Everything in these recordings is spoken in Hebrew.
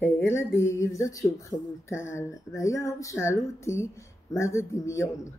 היי ילדים, זאת שוב חמוטל, והיום שאלו אותי מה זה דמיון.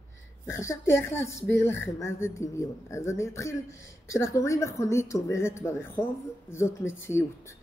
וחשבתי איך להסביר לכם מה זה דמיון. אז אני אתחיל, כשאנחנו רואים מכונית עוברת ברחוב, זאת מציאות.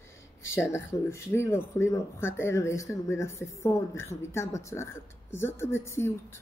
כשאנחנו יושבים ואוכלים ארוחת ערב ויש לנו מלפפון וחביתה בצלחת, זאת המציאות.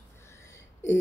אה,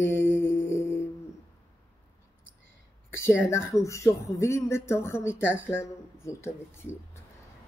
כשאנחנו שוכבים בתוך המיטה שלנו, זאת המציאות.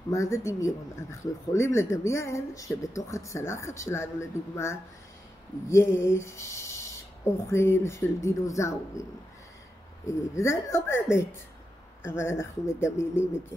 מה זה דמיון? אנחנו יכולים לדמיין שבתוך הצלחת שלנו, לדוגמה, יש אוכל של דינוזאורים. וזה לא באמת, אבל אנחנו מדמיינים את זה.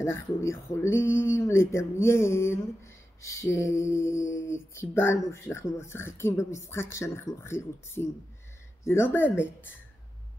אנחנו יכולים לדמיין שקיבלנו, שאנחנו משחקים במשחק שאנחנו הכי רוצים. זה לא באמת,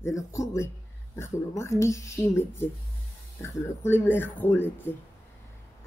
זה לא קורה. אנחנו לא מרגישים את זה. אנחנו לא יכולים לאכול את זה.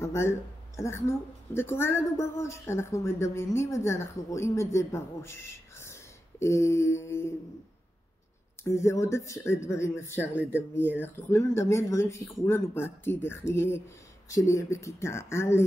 אבל אנחנו, זה קורה לנו בראש, אנחנו מדמיינים את זה, אנחנו רואים את זה בראש. אה, איזה עוד אפשר, דברים אפשר לדמיין? אנחנו יכולים לדמיין דברים שיקרו לנו בעתיד, איך נהיה כשנהיה בכיתה א',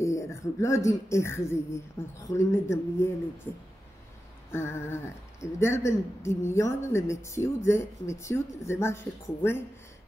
אה, אנחנו לא יודעים איך זה יהיה, אנחנו יכולים לדמיין את זה. ההבדל בין דמיון למציאות זה, מציאות זה מה שקורה,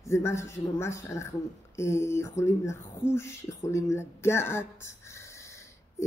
זה משהו שממש אנחנו אה, יכולים לחוש, יכולים לגעת. אה,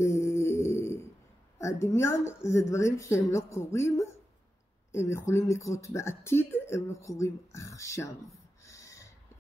הדמיון זה דברים שהם לא קורים, הם יכולים לקרות בעתיד, הם לא קורים עכשיו.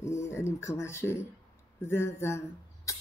אה, אני מקווה שזה עזר.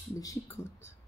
נשיקות.